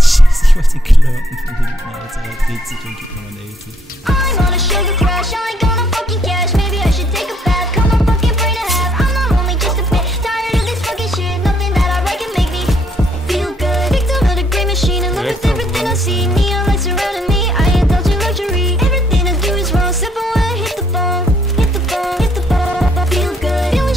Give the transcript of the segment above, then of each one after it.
Scheiße, ich wollte ihn klirpen von hinten, Alter. Er dreht sich und gibt mir meine Hilfe.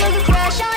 feel the pressure.